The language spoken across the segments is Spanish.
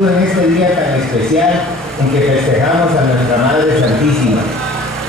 en este día tan especial en que festejamos a nuestra Madre Santísima.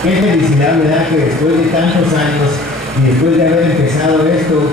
Qué felicidad me da que después de tantos años y después de haber empezado esto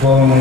con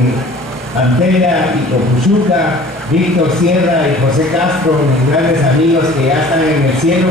Antela y con Puchuca, Víctor Sierra y José Castro, mis grandes amigos que ya están en el cielo,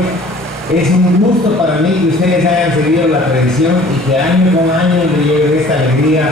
es un gusto para mí que ustedes hayan seguido la tradición y que año con año le lleve esta alegría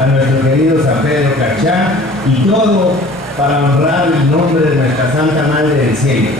a nuestro querido San Pedro Cachá y todo para honrar el nombre de nuestra Santa Madre del Cielo.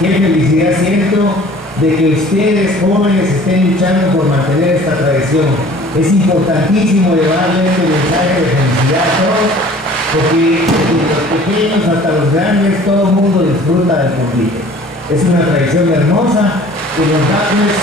Qué felicidad siento de que ustedes jóvenes estén luchando por mantener esta tradición. Es importantísimo llevarle este mensaje de felicidad a todos, porque desde los pequeños hasta los grandes, todo el mundo disfruta del conflicto. Es una tradición hermosa que nos da pues,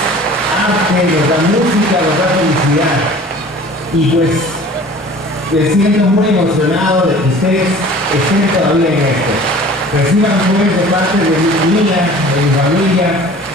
arte, nos da música, nos da felicidad. Y pues me siento muy emocionado de que ustedes estén todavía en esto. Reciban pues de parte de mi familia, de mi familia,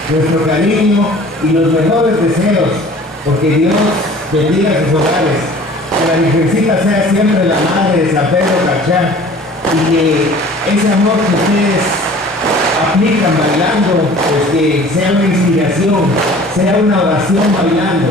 nuestro cariño y los mejores deseos, porque Dios bendiga sus hogares, que la Virgencita sea siempre la madre de San Pedro Cachá y que ese amor que ustedes aplican bailando, pues que sea una inspiración, sea una oración bailando,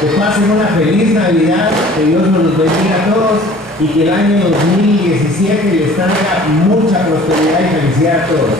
que pasen una feliz Navidad, que Dios nos los bendiga a todos y que el año 2017 les traiga mucha prosperidad y felicidad a todos.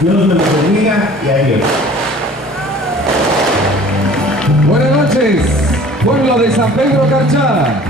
Dios nos los bendiga y adiós. Buenas noches, pueblo de San Pedro Carchá.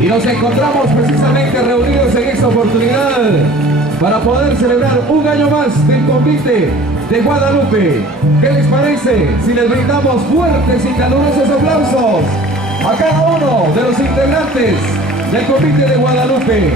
Y nos encontramos precisamente reunidos en esta oportunidad para poder celebrar un año más del convite de Guadalupe. ¿Qué les parece si les brindamos fuertes y calurosos aplausos a cada uno de los integrantes del convite de Guadalupe?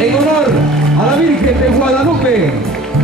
En honor a la Virgen de Guadalupe,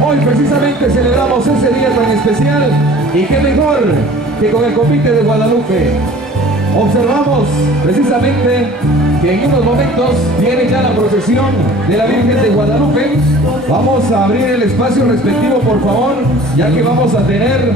hoy precisamente celebramos ese día tan especial y qué mejor que con el convite de Guadalupe observamos precisamente que en unos momentos viene ya la procesión de la Virgen de Guadalupe. Vamos a abrir el espacio respectivo, por favor, ya que vamos a tener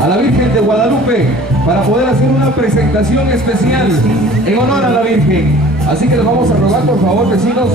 a la Virgen de Guadalupe para poder hacer una presentación especial en honor a la Virgen. Así que les vamos a rogar, por favor, vecinos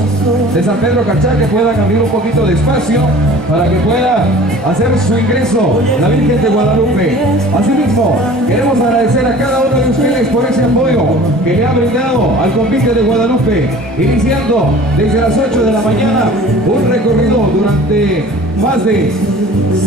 de San Pedro Cachá, que puedan abrir un poquito de espacio para que pueda hacer su ingreso la Virgen de Guadalupe. Asimismo, queremos agradecer a cada uno de ustedes por ese apoyo que le ha brindado al convite de Guadalupe, iniciando desde las 8 de la mañana un recorrido durante más de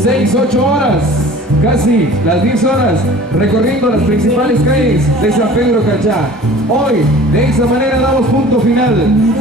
6-8 horas casi las 10 horas recorriendo las principales calles de San Pedro Cachá. Hoy, de esa manera damos punto final,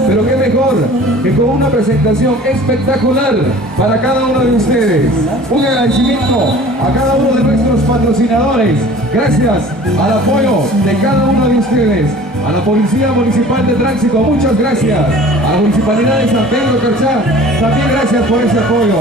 pero qué mejor que con una presentación espectacular para cada uno de ustedes. Un agradecimiento a cada uno de nuestros patrocinadores, gracias al apoyo de cada uno de ustedes. A la Policía Municipal de Tránsito, muchas gracias. A la Municipalidad de San Pedro Cachá, también gracias por ese apoyo.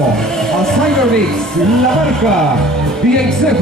A Cybermix, la marca, DXF,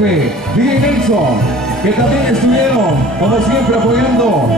DJ Nelson, que también estuvieron, como siempre, apoyando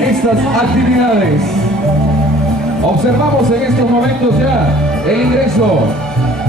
estas actividades. Observamos en estos momentos ya el ingreso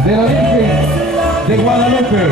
de la Virgen de Guadalupe.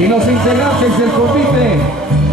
Y los integrantes del convite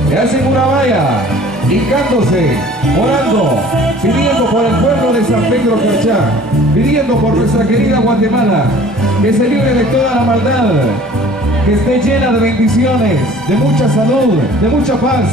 que hacen una valla, hincándose, orando, pidiendo por el pueblo de San Pedro Cachá, pidiendo por nuestra querida Guatemala, que se libre de toda la maldad, que esté llena de bendiciones, de mucha salud, de mucha paz,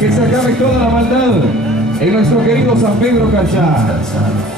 que se acabe toda la maldad en nuestro querido San Pedro Cachá.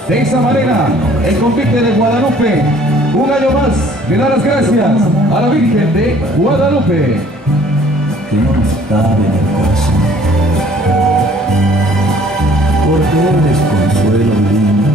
De esa manera, el convite de Guadalupe, un año más, le da las gracias a la Virgen de Guadalupe. Eres consuelo divino,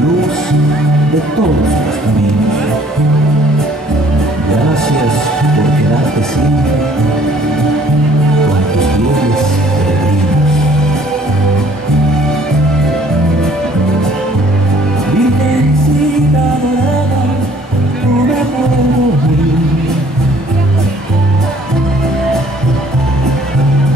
luz de todos los caminos.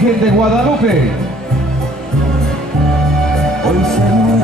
Virgen, de Guadalupe.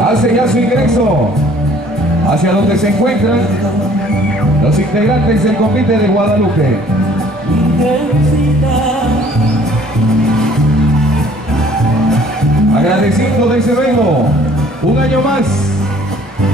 Hace ya su ingreso hacia donde se encuentran los integrantes del convite de Guadalupe. Agradeciendo desde luego un año más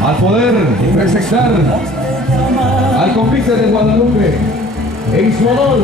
al poder presentar al convite de Guadalupe en su honor.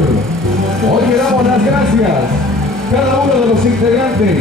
Hoy le damos las gracias cada uno de los integrantes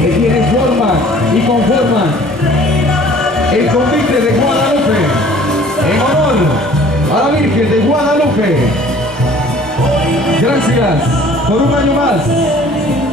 de quienes forman y conforman el convite de Guadalupe en honor a la Virgen de Guadalupe. Gracias por un año más,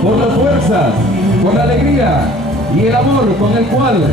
por las fuerzas, por la alegría y el amor con el cual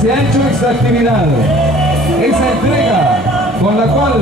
se ha hecho esta actividad, esa entrega con la cual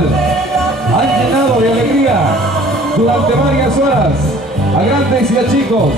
han llenado de alegría durante varias horas a grandes y a chicos,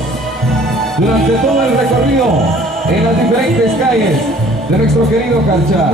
durante todo el recorrido en las diferentes calles de nuestro querido Calchá.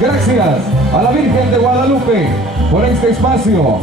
Gracias a la Virgen de Guadalupe por este espacio,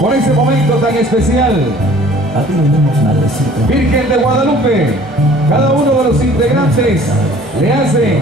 por ese momento tan especial. Virgen de Guadalupe, cada uno de los integrantes le hacen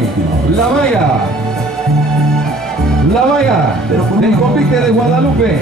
la valla, la valla del convite de Guadalupe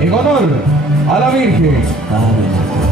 en honor a la Virgen. María